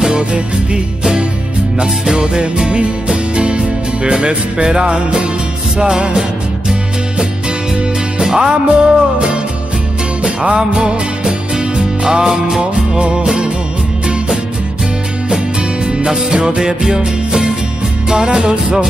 nació de ti, nació de mí, de la esperanza. Amor, amor, amor. Nació de Dios para los dos,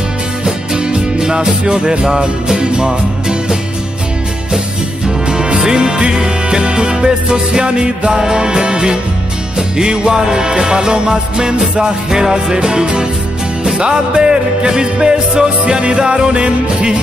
nació del alma. Sin ti que tus besos se anidaron en mí, igual que palomas mensajeras de luz. Saber que mis besos se anidaron en ti,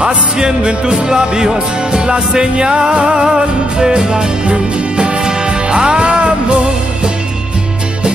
haciendo en tus labios la señal de la cruz. Amor,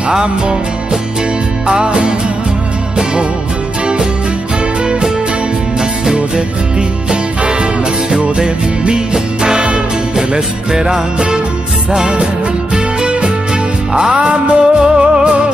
amor, amor. Nació de ti, nació de mí, de la esperanza. Amor,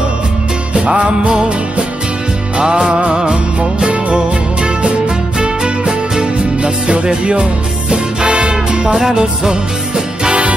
amor, amor. Nació de Dios para los dos,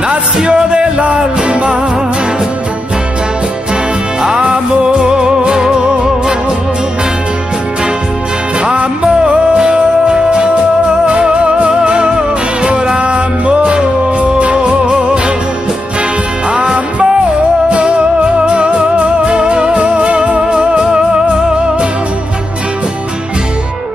nació del alma.